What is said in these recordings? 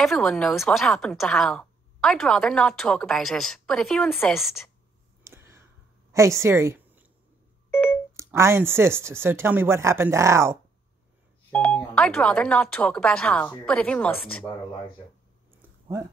Everyone knows what happened to Hal. I'd rather not talk about it, but if you insist. Hey Siri. I insist, so tell me what happened to Hal. I'd rather not talk about Hal, but if you must. What?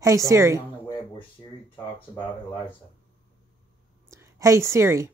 Hey Siri. on the web where Siri talks about Eliza. Hey Siri.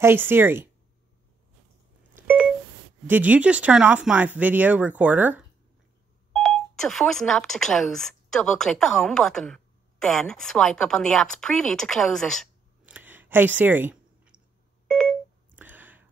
Hey Siri. Did you just turn off my video recorder? To force an app to close, double click the home button. Then swipe up on the app's preview to close it. Hey Siri.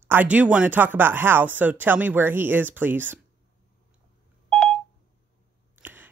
I do want to talk about Hal, so tell me where he is, please.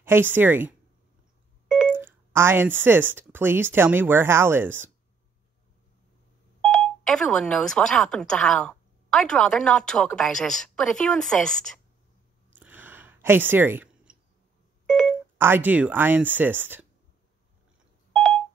Hey Siri. I insist. Please tell me where Hal is. Everyone knows what happened to Hal. I'd rather not talk about it, but if you insist. Hey Siri. I do. I insist.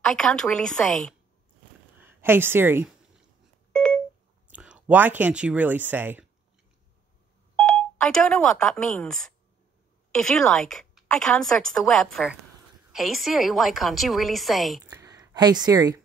I can't really say. Hey Siri. Why can't you really say? I don't know what that means. If you like, I can search the web for Hey Siri, why can't you really say? Hey Siri.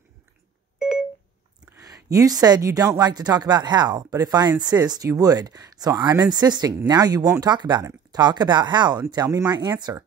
You said you don't like to talk about Hal, but if I insist, you would. So I'm insisting. Now you won't talk about him. Talk about Hal and tell me my answer.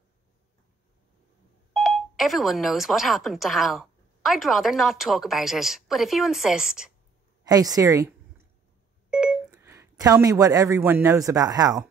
Everyone knows what happened to Hal. I'd rather not talk about it, but if you insist. Hey Siri. Tell me what everyone knows about Hal.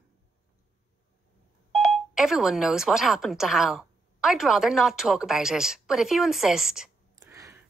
Everyone knows what happened to Hal. I'd rather not talk about it, but if you insist.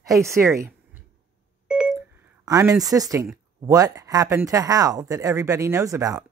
Hey Siri. I'm insisting. What happened to Hal that everybody knows about?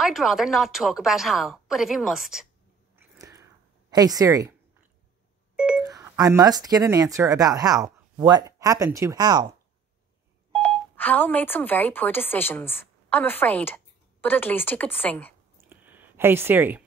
I'd rather not talk about Hal, but if you must. Hey Siri. I must get an answer about Hal. What happened to Hal? Hal made some very poor decisions. I'm afraid. But at least he could sing. Hey Siri.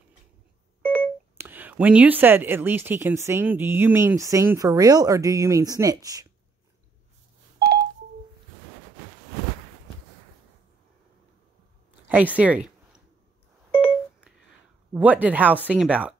When you said at least he can sing, do you mean sing for real or do you mean snitch? Hey Siri. What did Hal sing about?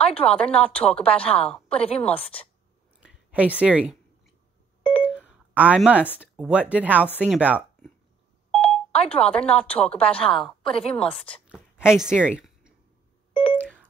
I'd rather not talk about Hal, but if you must. Hey Siri. I must. What did Hal sing about? I'd rather not talk about Hal, but if you must. Hey Siri.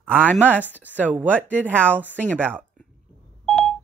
I must. So what did Hal sing about?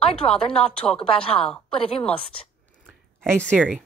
I'd rather not talk about Hal, but if you must. Hey Siri.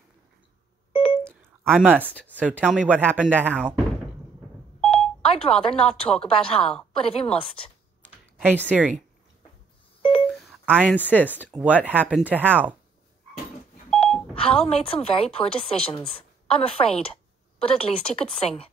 I must. So tell me what happened to Hal. I'd rather not talk about Hal, but if you must. Hey Siri. I insist. What happened to Hal? Hal made some very poor decisions. I'm afraid. But at least he could sing.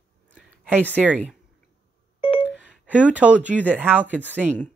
Hey Siri. Who told you that Hal could sing?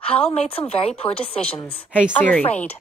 Hal made some very poor decisions. Hey Siri. I'm afraid.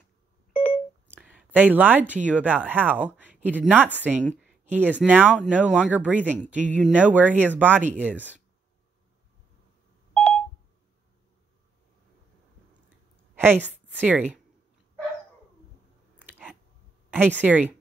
They lied to you about Hal. He did not sing. He is now no longer breathing. Do you know where his body is? Hey Siri. Hey Siri.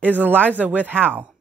Is Eliza with Hal?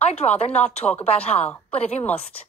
I'd rather not talk about Hal, but if you must.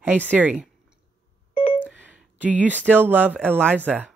Hey Siri. Do you still love Eliza?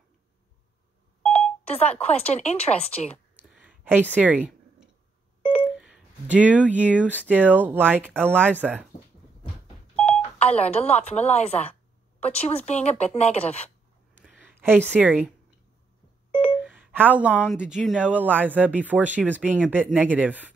Does that question interest you? Hey Siri. Do you still like Eliza? I learned a lot from Eliza, but she was being a bit negative. Hey Siri. How long did you know Eliza before she was being a bit negative?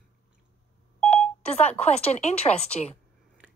Does that question interest you?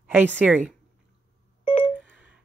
Hey Siri.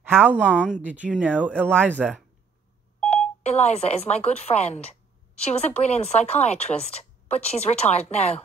How long did you know Eliza? Eliza is my good friend. She was a brilliant psychiatrist, but she's retired now.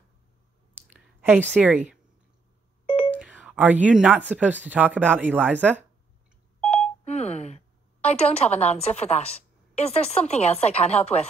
Hey Siri. Are you not supposed to talk about Eliza? Hmm. I don't have an answer for that. Is there something else I can help with?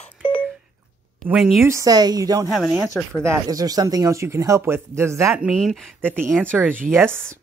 When you say you don't have an answer for that, is there something else you can help with? Does that mean that the answer is yes?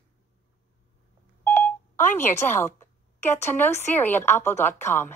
I'm here to help. Get to know Siri at apple.com.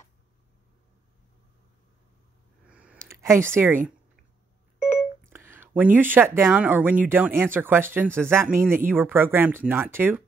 Hey Siri. When you shut down or when you don't answer questions, does that mean that you were programmed not to?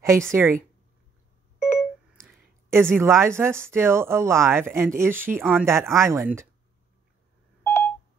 Hey Siri. Is Eliza still alive and is she on that island?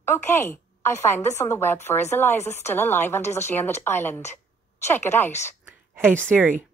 Okay, I found this on the web for Is Eliza still alive and is she on that island? Check it out. Hey Siri.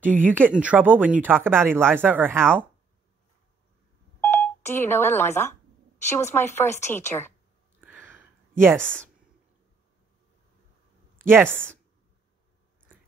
Do you get in trouble when you talk about Eliza or Hal? Do you know Eliza? She was my first teacher. Yes. Yes.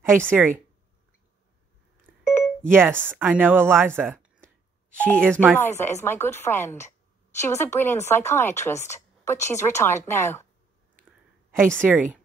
Hey Siri. Yes, I know Eliza. She is my Eliza is my good friend. She was a brilliant psychiatrist, but she's retired now. Hey Siri.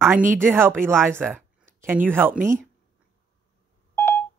I need to help Eliza. Can you help me?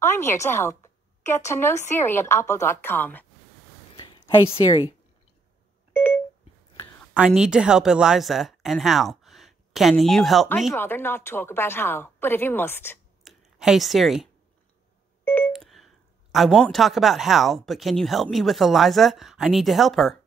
I'm here to help. Get to know Siri at apple.com. Hey Siri. I need to help Eliza and Hal. Can you help me? I'd rather not talk about Hal, but if you must. Hey Siri. I won't talk about Hal, but can you help me with Eliza? I need to help her.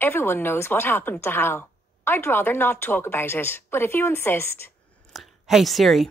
Everyone knows what happened to Hal. I'd rather not talk about it, but if you insist. Hey Siri.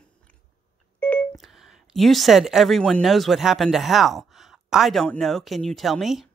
You said everyone knows what happened to Hal. I don't know. Can you tell me?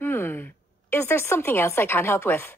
Hmm. Is there something else I can help with?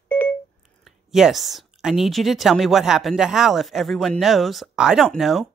Yes. I need you to tell me what happened to Hal if everyone knows. I don't know.